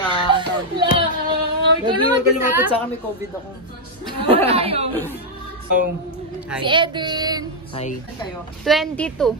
Ikaw Gabi, naman huwag ka lumapit sa akin. May COVID ako. Tayo. So, Si Edwin. Hi. 22.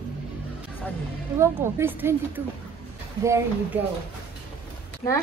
Ewan ko. Where's 22? There you go. Na?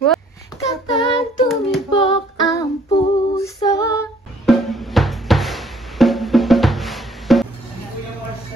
What? Kapag tumibok ang puso.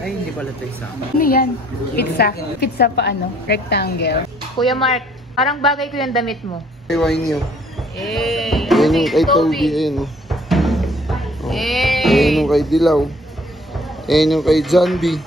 Ay, hindi pala ito isa. Ano yan? Pizza. Pizza pa ano? Rectangle. Kuya Mark, parang bagay ko yung damit mo. Kay Wine Eh, Ayan yung kay Toby. Ayan o. Ayan Eh, yung kay Dilaw. Ayan yung kay John B.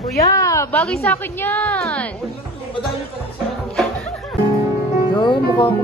kuya, bagay sa akin yan. Yo, mukha ko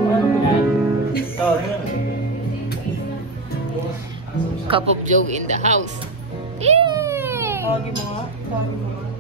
Cup of Joe in the house. Yay! Mo nga.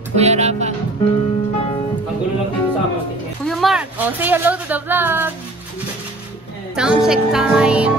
Kuya Rafa. Ang gulo lang dito sa amin. Kuya Mark, oh, say hello to the vlog. Sound check time.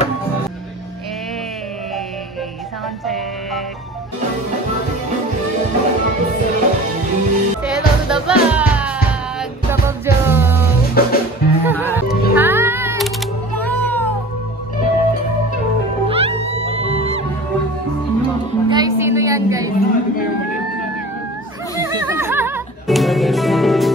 Hey, sound.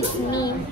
It's me.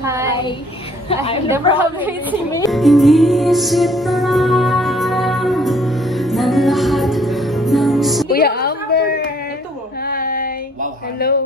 Hi. I'm the problem it's me. Iniisip na lang ng lahat ng Kuya Amber. Hi. Hello.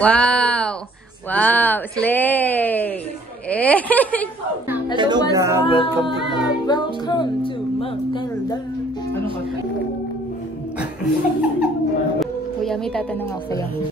Wow. Wow. Slay. Eh. Hello na, welcome to Welcome to Maganda. Ano ka? Kuya, may tatanong ako sa'yo.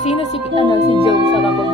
Sino si, ano, si Joe sa of Joe?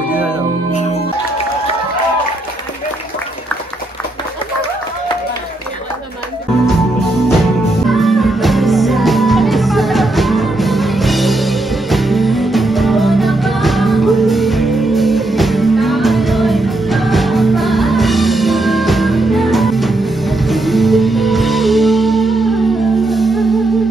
Hindi na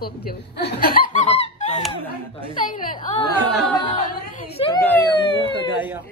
Kapop Joe? Silent. Oh! Kagaya mo, kagaya ko.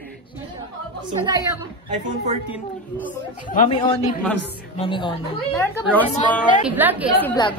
Kagaya ko. iPhone 14. Mami Oni, please. Mami Oni. Meron ka ba Rosmar. ganun? Si Vlog eh, si Vlog.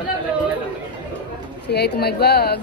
Say hi to my vlog.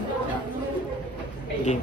Game.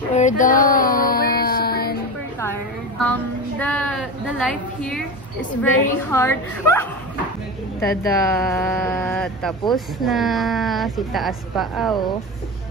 We're done. super tired. Um, the the life here is very hard. Tada! Tapos na. Si taas pa, ah, oh.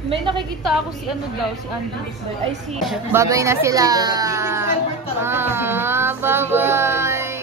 May nakikita ako si ano daw, si Andy. Ay, si... Babay na sila. Ah, bye-bye.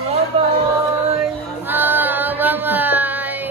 Bye-bye! Ah, bye-bye.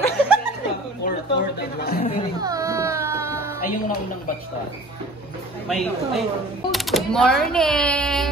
Or, or Ah. Ay, yung unang batch ka. May, ay, Good morning!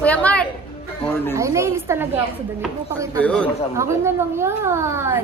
Kuya Mark! Morning. Ay, nailis talaga ako sa damit mo. Pakita yun? mo. Akin na lang yan.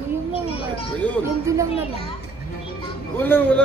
Ayun yun? Yan din lang na lang. Wala, wala.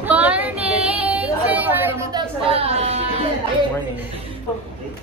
Morning! Say hi to the vlog. morning.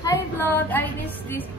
Hi vlog, I miss this.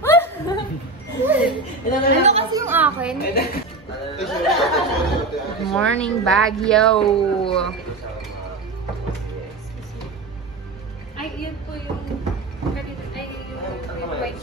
Ano kasi yung akin? Morning, Baguio. Ay, yun po yung... Ay,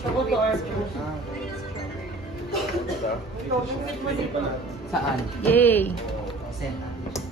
yung white chocolate. Saan? Yay!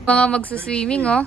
Mga magsuswimming, oh.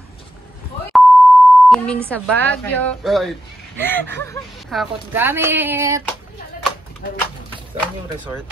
Swimming sa Baguio. Kahit. Hakot gamit. Saan yung resort?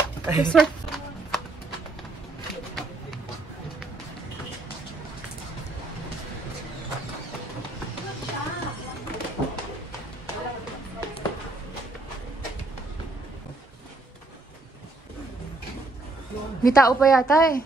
May tao pa yata eh.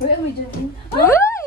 Uy!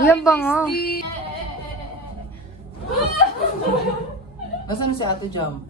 Yan ba nga? Nasaan si Ate Jam?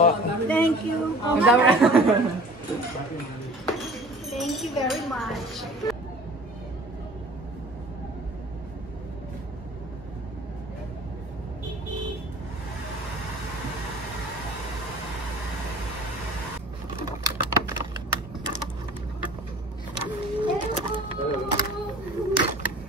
Thank you. Oh Ang Thank you very much.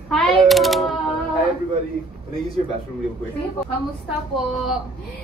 Hi po! Hi everybody. Can I use your bathroom real quick? Sige po, kamusta po?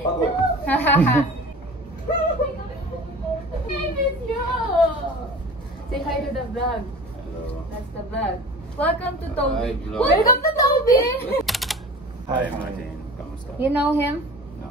Uh-oh. I miss you! Say hi to the vlog. Hello. That's the vlog. Welcome to Toby. Hi, vlog. Welcome to Toby! Hi Martin. Kamusta? You know him? No.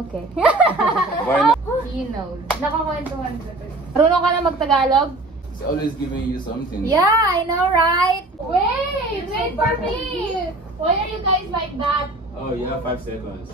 Okay. Why not? He knows. Nakakwentuhan ka. Marunong ka na mag-Tagalog? He's always giving you something. Yeah, I know, right? Wait, wait for me. Why are you guys like that? Oh yeah, five seconds.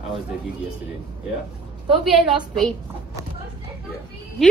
How was the gig yesterday? Yeah? Toby, I lost weight. Yeah.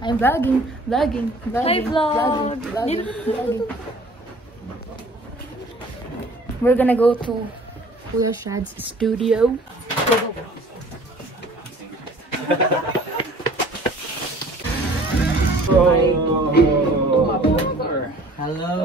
I'm vlogging, vlogging, vlogging. Hi, vlog. Vlogging, vlogging, vlogging. We're gonna go to Kuya Shad's studio. Hello.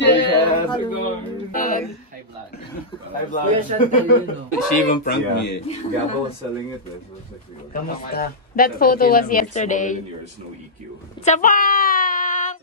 How's it going? Hi, vlog. Hi Kuya Chantel yun, no? She even pranked me. Gabo was selling it. It was like real. Kamusta? That photo was Mix more yesterday. than yours, no EQ. It's a prank!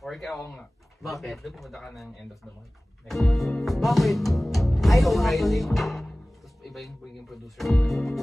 Or kaya ako nga. Bakit? Doon pumunta ka ng end of the month. Next month. Bakit? Ayaw So, nga Friday. pala. Tapos iba yung magiging producer.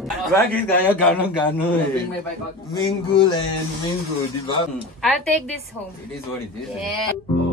Bakit kaya gano'n-gano'n Yung eh? may bike out. Mingle and mingle, di ba? I'll take this home. It is what it is. Yeah. Oh, Shad. He's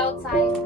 outside.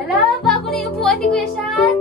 Ala, bago na yung upuan ni Kuya Shan.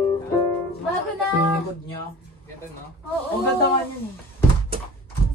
Bago na. Likod niya. Ganda no? Oo. Ang ganda nga niyan eh.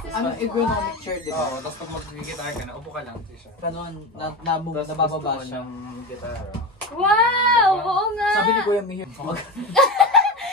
Ano, ergonomic chair, di ba? Oo, tapos pag mag-guitar ka na, upo ka lang. Siya. Ganon, na, nabog, Tapos nabababa gusto ko siya. ng gitara. Wow! Oo nga. Sabi ni Kuya Mihir, mag-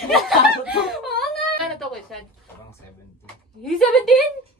Oo nga. Ano to, Kuya Shan? Parang 70. Yung 17?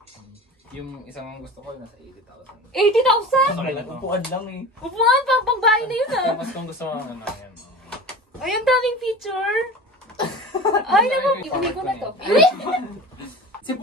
Yung isang gusto ko, nasa 80,000. 80,000? Okay, upuan lang eh. Upuan, pang pangbahay na yun ah. Tapos kung gusto mo, ano, yan. Ay, ang daming feature. Ay, naku. Iuwi ko na to. Iuwi? Si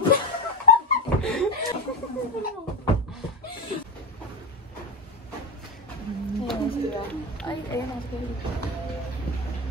Ay, ayun ako.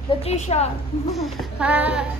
Patricia. Hi.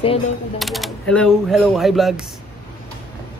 Say hello to the vlog. Hello, hello, hi vlogs.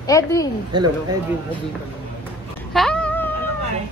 Edwin. Hello, Edwin, Edwin. Hi!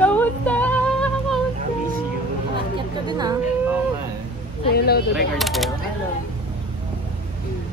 Kamusta? Kamusta? Akit ka din ah. Say hello to Hello.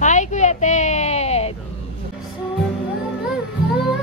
Hi, Kuya Ted! Toby,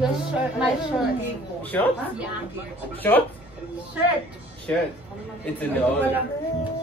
Your shirt, my shirt. Shot? Yeah. Shot? Shirt. Shot. It's in the order.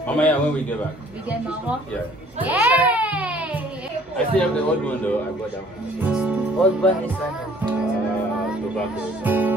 Mamaya, when we get back. Bigyan mo ako? Yeah. Yay! I still have the old one though. I bought that one. Old one is ano? Uh, tobacco.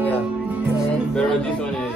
Yeah. And Pero this one is.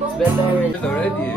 it's better. It's already.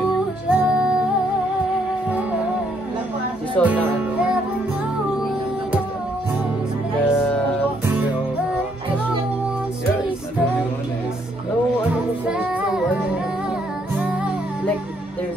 This one na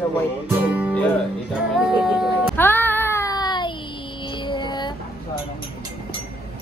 a white. Yeah, it happened. Hi!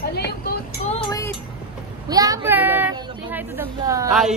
Hala yung coat ko, wait! Kuya Amber! Say hi to the vlog. Hi!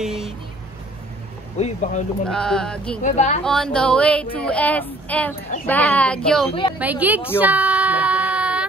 Uy, baka lumamig ko. Baging. On the way to SF Baguio. May gig siya!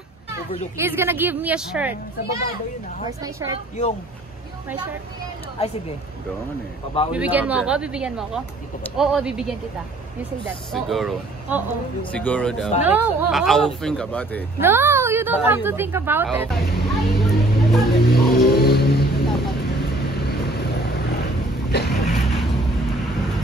He's gonna give me a shirt. Where's my shirt? Yung. My shirt. Ay, sige. Gone eh. Pabawi Bibigyan mo ako? Bibigyan mo ako? Oo, bibigyan kita. You say that. Oo. Siguro. Oo. Siguro daw. No, oo. I, I will think about it. No, you don't have to think about it.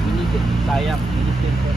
Inipit. Sayang. Inipit ko.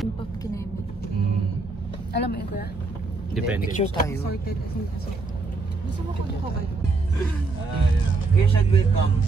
Impact kineme. Alam mo yun, kuya? Depende. Picture tayo. Gusto mo kung ko kayo? Kuya Shad, welcome.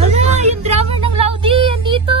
Hala, yung drummer ng Laudi, andito!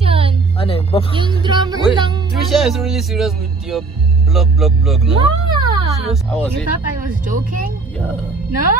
Yan. Ano yun? Yung drummer Wait, ng... Trisha is really serious with your blog, blog, blog, no? Yeah! How was you it? thought I was joking? Yeah. No?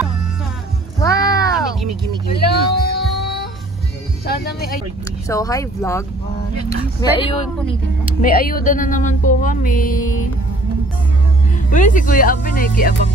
Wow! Gimme, gimme, gimme. Hello! Sana may ay... So, hi vlog. May ayun. May ayuda na naman po kami. Uy, si Kuya Abin ay kiabang.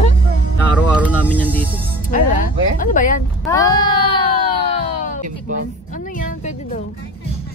Araw-araw namin yan dito. Ala? Ano ba yan? Oh! Ano yan? Pwede daw.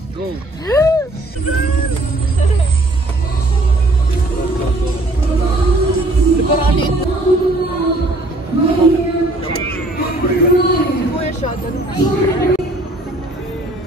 Go.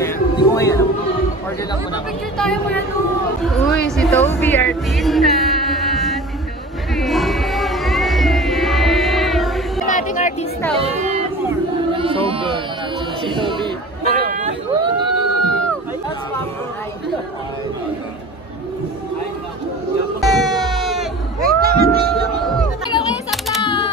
Na ngayon? Hindi ko ngayon. Order lang. Picture tayo muna doon. Uy, si Toby. Si Toby.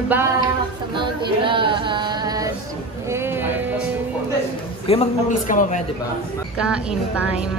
We're back sa Mount Ilas. Kuya, mag-miss ka mamaya, di ba? Kain time.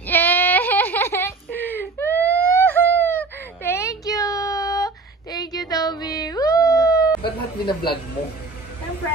Yay! Thank you! Thank you, Toby! Woo! Ba't lahat binablog mo? Siyempre.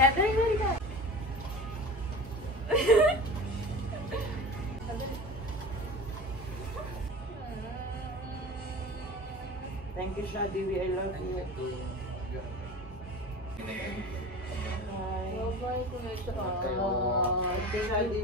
Eh, dali, Thank you, Shadi. I love you. Bye-bye, Kuya Charles. Thank you, Shadi.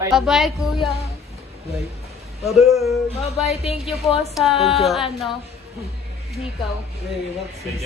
Bye-bye, kuya. Bye-bye. Bye-bye. Thank you po sa, ano, hikaw. Hey, what's this?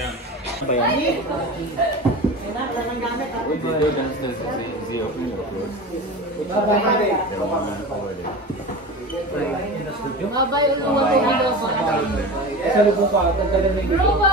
If you go downstairs, is he open or closed? Bye-bye, uluwa ko dito. Sa lubong pa, tagdagan na yung dito. Ruba!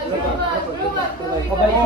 Ruba! Ruba! Bye-bye.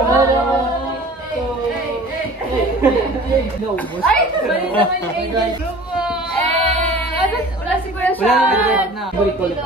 No, boss. Ay! Balik naman yung angel. Ruba! Eh! Wala si Kuya Wala na, balik na. Ko ulit.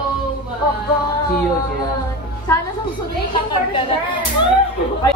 See you. Sana sa susunod kakad ka na.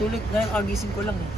tulog. Ngayon, kagising ko lang. Eh.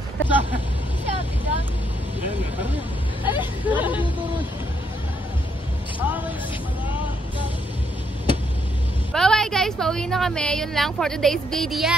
Bye-bye guys! Pauwi na kami. Yun lang for today's video!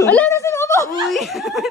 Wala na si Momo!